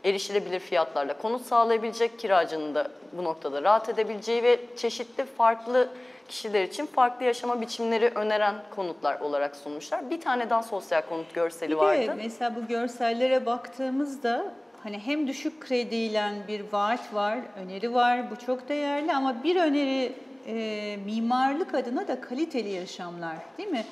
erişilebilir fiyatlarla konut sağlayabilecek, kiracının da bu noktada rahat edebileceği ve çeşitli farklı kişiler için farklı yaşama biçimleri öneren konutlar olarak sunmuşlar. Bir tane daha sosyal konut görseli bir vardı. De mesela bu görsellere baktığımızda hani hem düşük krediyle bir vaat var, öneri var, bu çok değerli ama bir öneri e, mimarlık adına da kaliteli yaşamlar değil mi?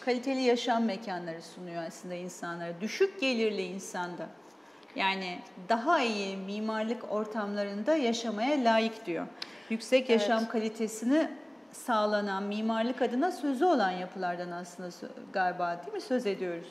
Kaliteli yaşam mekanları sunuyor aslında insanlara. Düşük gelirli insanda. Yani daha iyi mimarlık ortamlarında yaşamaya layık diyor. Yüksek yaşam evet. kalitesini sağlanan mimarlık adına sözü olan yapılardan aslında galiba değil mi söz ediyoruz?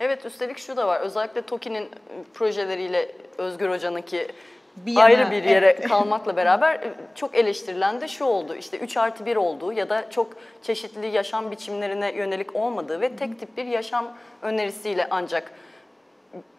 Evet üstelik şu da var özellikle TOKİ'nin projeleriyle Özgür Hoca'nınki bir ayrı bir yere evet. kalmakla beraber ıı, çok eleştirilen de şu oldu. İşte 3 artı 1 olduğu ya da çok çeşitli yaşam biçimlerine yönelik olmadığı ve tek tip bir yaşam önerisiyle ancak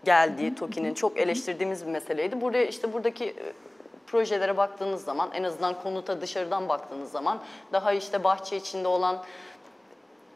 geldiği TOKİ'nin çok eleştirdiğimiz bir meseleydi. Burada işte buradaki ıı, projelere baktığınız zaman en azından konuta dışarıdan baktığınız zaman daha işte bahçe içinde olan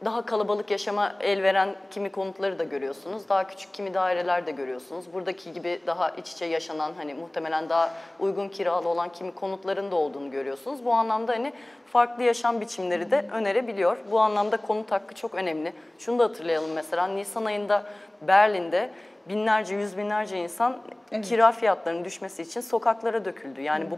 daha kalabalık yaşama el veren kimi konutları da görüyorsunuz. Daha küçük kimi daireler de görüyorsunuz. Buradaki gibi daha iç içe yaşanan hani muhtemelen daha uygun kiralı olan kimi konutların da olduğunu görüyorsunuz. Bu anlamda hani farklı yaşam biçimleri de önerebiliyor. Bu anlamda konut hakkı çok önemli. Şunu da hatırlayalım mesela Nisan ayında Berlin'de binlerce, yüz binlerce insan evet. kira fiyatlarının düşmesi için sokaklara döküldü. Yani evet. bu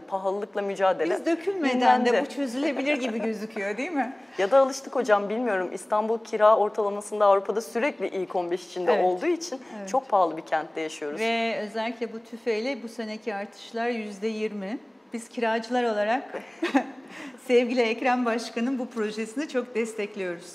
pahalılıkla mücadele. Biz dökülmeden de bu çözülebilir gibi gözüküyor değil mi? Ya da alıştık hocam bilmiyorum. İstanbul kira ortalamasında Avrupa'da sürekli ilk 15 içinde evet. olduğu için evet. çok pahalı bir kentte yaşıyoruz. Ve özellikle bu tüfeyle bu seneki artışlar yüzde yirmi. Biz kiracılar olarak sevgili Ekrem Başkan'ın bu projesini çok destekliyoruz.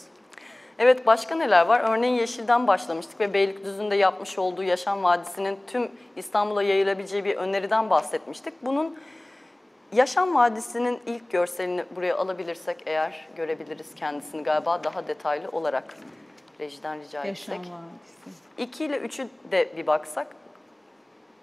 Evet başka neler var? Örneğin Yeşil'den başlamıştık ve Beylikdüzü'nde yapmış olduğu Yaşam Vadisi'nin tüm İstanbul'a yayılabileceği bir öneriden bahsetmiştik. Bunun Yaşam Vadisi'nin ilk görselini buraya alabilirsek eğer görebiliriz kendisini galiba daha detaylı olarak rejiden rica Yaşam etsek. Vadisi. 2 ile 3'ü de bir baksak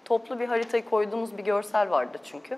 toplu bir haritayı koyduğumuz bir görsel vardı çünkü.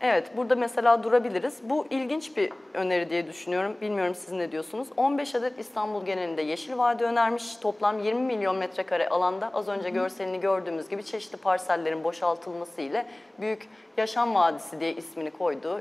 Evet, burada mesela durabiliriz. Bu ilginç bir öneri diye düşünüyorum. Bilmiyorum siz ne diyorsunuz. 15 adet İstanbul genelinde yeşil vadi önermiş. Toplam 20 milyon metrekare alanda az önce görselini gördüğümüz gibi çeşitli parsellerin boşaltılması ile büyük yaşam vadisi diye ismini koyduğu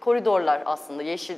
koridorlar aslında yeşil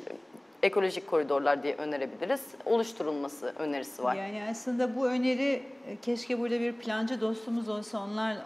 ekolojik koridorlar diye önerebiliriz. Oluşturulması önerisi var. Yani aslında bu öneri e, keşke burada bir plancı dostumuz olsa onlar e,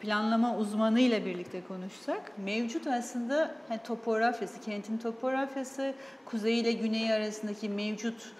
planlama uzmanıyla birlikte konuşsak. Mevcut aslında hani topografyası, kentin topografyası, kuzey ile güney arasındaki mevcut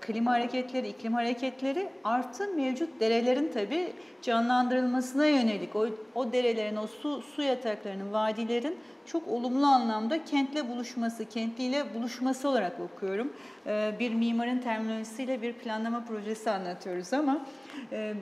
klima hareketleri, iklim hareketleri artı mevcut derelerin tabii canlandırılmasına yönelik o, o derelerin, o su, su yataklarının, vadilerin çok olumlu anlamda kentle buluşması, kentliyle buluşması olarak okuyorum. E, bir mimarın terminolojisiyle bir planlama projesi anlatıyoruz ama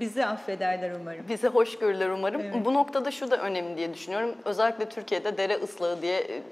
bizi affederler umarım. Bize hoş görürler umarım. Evet. Bu noktada şu da önemli diye düşünüyorum. Özellikle Türkiye'de dere ıslahı diye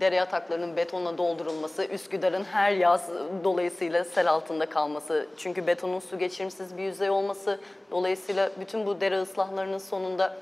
dere yataklarının betonla doldurulması, Üsküdar'ın her yaz dolayısıyla sel altında kalması, çünkü betonun su geçirimsiz bir yüzey olması, dolayısıyla bütün bu dere ıslahlarının sonunda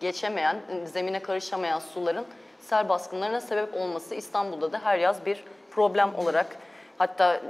geçemeyen, zemine karışamayan suların sel baskınlarına sebep olması İstanbul'da da her yaz bir problem olarak hatta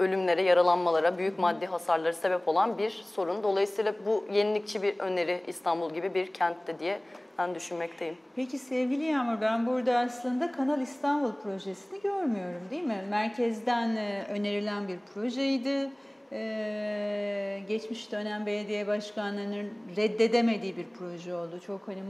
ölümlere, yaralanmalara, büyük maddi hasarlara sebep olan bir sorun. Dolayısıyla bu yenilikçi bir öneri İstanbul gibi bir kentte diye ben düşünmekteyim. Peki sevgili Yağmur ben burada aslında Kanal İstanbul projesini görmüyorum değil mi? Merkezden e, önerilen bir projeydi. Ee, geçmiş dönem belediye başkanlarının reddedemediği bir proje oldu. Çok hani e,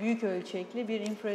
büyük ölçekli bir infra,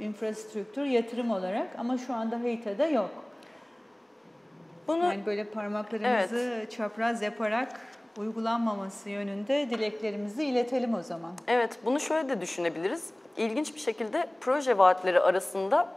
infrastruktür yatırım olarak ama şu anda haritada yok. Bunu Yani böyle parmaklarımızı çapraz yaparak uygulanmaması yönünde dileklerimizi iletelim o zaman. Evet, bunu şöyle de düşünebiliriz. İlginç bir şekilde proje vaatleri arasında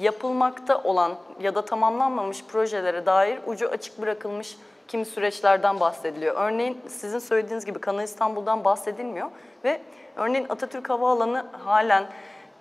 yapılmakta olan ya da tamamlanmamış projelere dair ucu açık bırakılmış kimi süreçlerden bahsediliyor. Örneğin sizin söylediğiniz gibi Kanal İstanbul'dan bahsedilmiyor ve örneğin Atatürk Havaalanı halen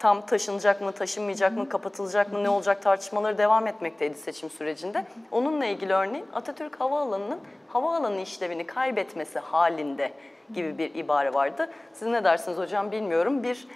tam taşınacak mı, taşınmayacak mı, kapatılacak mı, ne olacak tartışmaları devam etmekteydi seçim sürecinde. Onunla ilgili örneğin Atatürk Havaalanı'nın havaalanı işlevini kaybetmesi halinde gibi bir ibare vardı. Siz ne dersiniz hocam bilmiyorum. Bir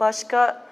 başka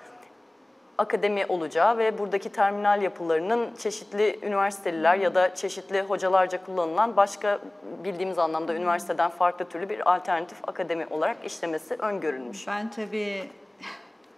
akademi olacağı ve buradaki terminal yapılarının çeşitli üniversiteliler ya da çeşitli hocalarca kullanılan başka bildiğimiz anlamda üniversiteden farklı türlü bir alternatif akademi olarak işlemesi öngörülmüş. Ben tabii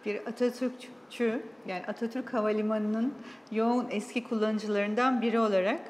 bir Atatürkçü, yani Atatürk Havalimanı'nın yoğun eski kullanıcılarından biri olarak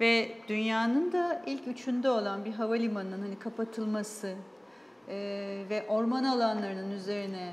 ve dünyanın da ilk üçünde olan bir havalimanının hani kapatılması e, ve orman alanlarının üzerine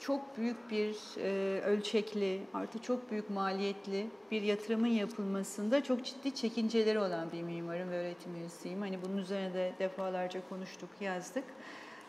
çok büyük bir e, ölçekli artı çok büyük maliyetli bir yatırımın yapılmasında çok ciddi çekinceleri olan bir mimarım ve öğretim üyesiyim. Hani bunun üzerine de defalarca konuştuk, yazdık.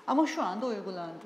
Ama şu anda uygulandı.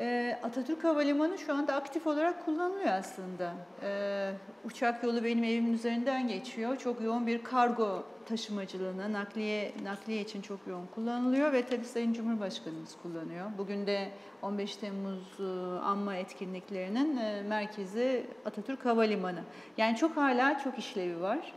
E, Atatürk Havalimanı şu anda aktif olarak kullanılıyor aslında. E, uçak yolu benim evimin üzerinden geçiyor. Çok yoğun bir kargo taşımacılığına, nakliye nakliye için çok yoğun kullanılıyor ve tabii Sayın Cumhurbaşkanımız kullanıyor. Bugün de 15 Temmuz e, anma etkinliklerinin e, merkezi Atatürk Havalimanı. Yani çok hala çok işlevi var.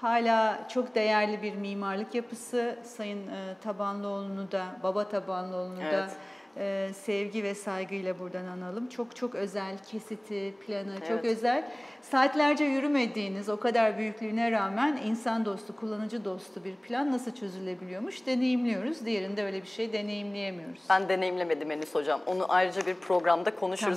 Hala çok değerli bir mimarlık yapısı. Sayın e, Tabanlıoğlu'nu da, Baba Tabanlıoğlu'nu da Evet. E, sevgi ve saygıyla buradan analım. Çok çok özel, kesiti, planı çok Evet. özel. Saatlerce yürümediğiniz o kadar büyüklüğüne rağmen insan dostu, kullanıcı dostu bir plan nasıl çözülebiliyormuş deneyimliyoruz. Diğerinde öyle bir şey deneyimleyemiyoruz. Ben deneyimlemedim henüz hocam. Onu ayrıca bir programda konuşuruz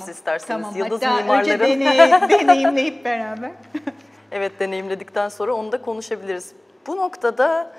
Tamam, isterseniz. Tamam. Yıldız Hatta mimarların önce deney- deneyimleyip beraber. Evet deneyimledikten sonra onu da konuşabiliriz. Bu noktada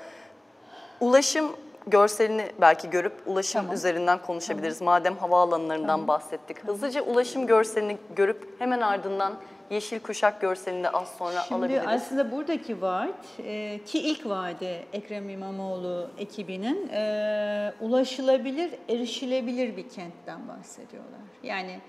ulaşım görselini belki görüp ulaşım Tamam. üzerinden konuşabiliriz. Madem havaalanlarından bahsettik. Hızlıca ulaşım görselini görüp hemen ardından yeşil kuşak görselini de az sonra Şimdi alabiliriz. aslında buradaki vaat e, ki ilk vaadi Ekrem İmamoğlu ekibinin e, ulaşılabilir, erişilebilir bir kentten bahsediyorlar. Yani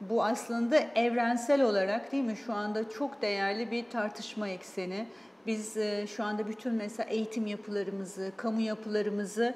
Bu aslında evrensel olarak değil mi şu anda çok değerli bir tartışma ekseni. Biz e, şu anda bütün mesela eğitim yapılarımızı, kamu yapılarımızı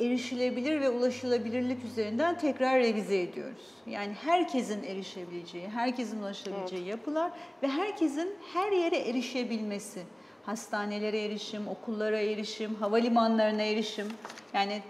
erişilebilir ve ulaşılabilirlik üzerinden tekrar revize ediyoruz. Yani herkesin erişebileceği, herkesin ulaşabileceği yapılar ve herkesin her yere erişebilmesi. Hastanelere erişim, okullara erişim, havalimanlarına erişim. Yani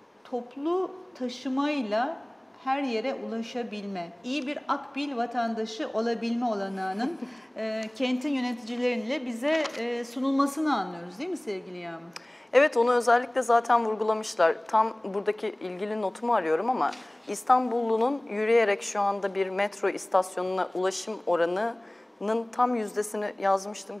toplu taşımayla her yere ulaşabilme, iyi bir akbil vatandaşı olabilme olanağının e, kentin yöneticileriyle bize e, sunulmasını anlıyoruz değil mi sevgili Yağmur? Evet onu özellikle zaten vurgulamışlar. Tam buradaki ilgili notumu arıyorum ama İstanbullunun yürüyerek şu anda bir metro istasyonuna ulaşım oranının tam yüzdesini yazmıştım.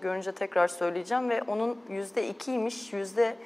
Görünce tekrar söyleyeceğim ve onun yüzde ikiymiş, yüzde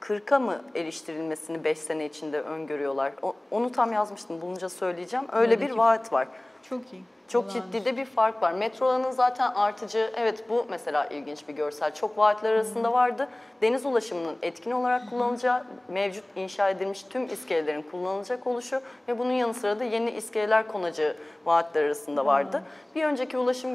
40'a mı eriştirilmesini 5 sene içinde öngörüyorlar. O- Onu tam yazmıştım. Bulunca söyleyeceğim. Öyle bir Oradaki- vaat var. Çok iyi. Çok Olağanüstü. ciddi de bir fark var. Metroların zaten artıcı, evet bu mesela ilginç bir görsel. Çok vaatler arasında vardı. Deniz ulaşımının etkin olarak kullanılacağı, mevcut inşa edilmiş tüm iskelelerin kullanılacak oluşu ve bunun yanı sıra da yeni iskeleler konacağı vaatler arasında vardı. Bir önceki ulaşım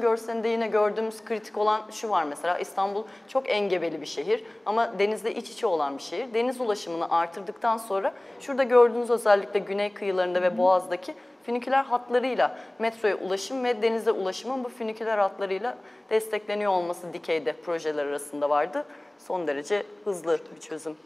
görselinde yine gördüğümüz kritik olan şu var mesela İstanbul çok engebeli bir şehir ama denizle iç içe olan bir şehir. Deniz ulaşımını artırdıktan sonra şurada gördüğünüz özellikle güney kıyılarında ve Boğaz'daki füniküler hatlarıyla metroya ulaşım ve denize ulaşımın bu füniküler hatlarıyla destekleniyor olması dikeyde projeler arasında vardı. Son derece hızlı bir çözüm.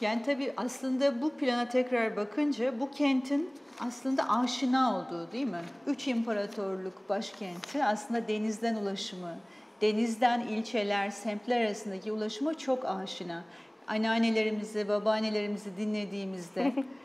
Yani tabii aslında bu plana tekrar bakınca bu kentin aslında aşina olduğu değil mi? Üç imparatorluk başkenti aslında denizden ulaşımı, denizden ilçeler, semtler arasındaki ulaşıma çok aşina. Anneannelerimizi, babaannelerimizi dinlediğimizde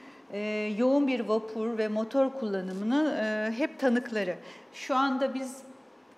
yoğun bir vapur ve motor kullanımını e, hep tanıkları. Şu anda biz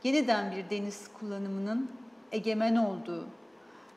yeniden bir deniz kullanımının egemen olduğu,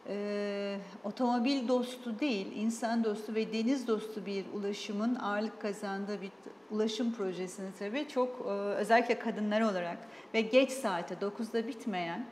e, otomobil dostu değil, insan dostu ve deniz dostu bir ulaşımın ağırlık kazandığı bir ulaşım projesini tabii çok e, özellikle kadınlar olarak ve geç saate 9'da bitmeyen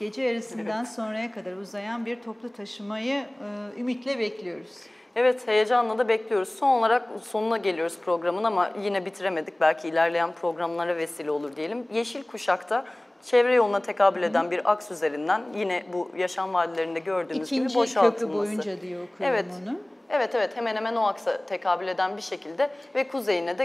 gece yarısından sonraya kadar uzayan bir toplu taşımayı e, ümitle bekliyoruz. Evet heyecanla da bekliyoruz. Son olarak sonuna geliyoruz programın ama yine bitiremedik. Belki ilerleyen programlara vesile olur diyelim. Yeşil Kuşak'ta çevre yoluna tekabül eden bir aks üzerinden yine bu yaşam vadilerinde gördüğümüz gibi İkinci boşaltılması. köprü boyunca diye okuyorum Evet. onu. Evet evet hemen hemen o aksa tekabül eden bir şekilde ve kuzeyine de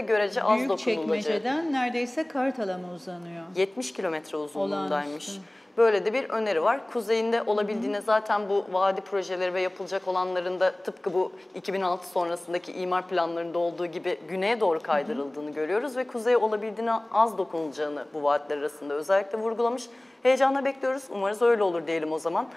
görece az Büyük dokunulacak. neredeyse Kartal'a mı uzanıyor? 70 kilometre uzunluğundaymış. Olağanüstü. Böyle de bir öneri var. Kuzeyinde olabildiğine zaten bu vadi projeleri ve yapılacak olanların da tıpkı bu 2006 sonrasındaki imar planlarında olduğu gibi güneye doğru kaydırıldığını görüyoruz ve kuzeye olabildiğine az dokunulacağını bu vaatler arasında özellikle vurgulamış. Heyecanla bekliyoruz. Umarız öyle olur diyelim o zaman.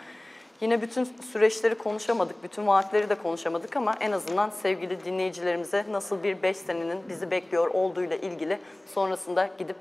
Yine bütün süreçleri konuşamadık, bütün vaatleri de konuşamadık ama en azından sevgili dinleyicilerimize nasıl bir 5 senenin bizi bekliyor olduğuyla ilgili sonrasında gidip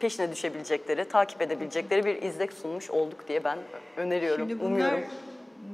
peşine düşebilecekleri, takip edebilecekleri bir izlek sunmuş olduk diye ben öneriyorum, Şimdi bunlar umuyorum.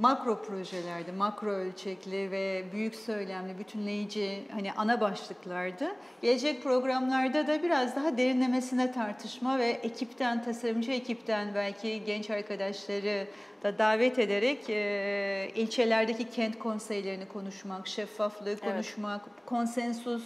makro projelerdi, makro ölçekli ve büyük söylemli, bütünleyici hani ana başlıklardı. Gelecek programlarda da biraz daha derinlemesine tartışma ve ekipten, tasarımcı ekipten belki genç arkadaşları da davet ederek e, ilçelerdeki kent konseylerini konuşmak, şeffaflığı konuşmak, konsensus,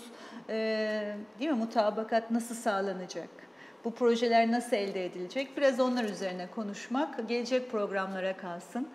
e, değil mi mutabakat nasıl sağlanacak? Bu projeler nasıl elde edilecek? Biraz onlar üzerine konuşmak gelecek programlara kalsın.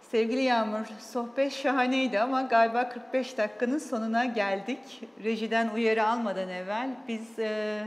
Sevgili Yağmur, sohbet şahaneydi ama galiba 45 dakikanın sonuna geldik. Rejiden uyarı almadan evvel biz e,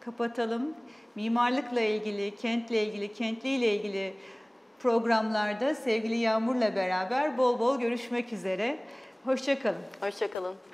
kapatalım. Mimarlıkla ilgili, kentle ilgili, kentliyle ilgili programlarda sevgili Yağmur'la beraber bol bol görüşmek üzere. Hoşçakalın. Hoşçakalın.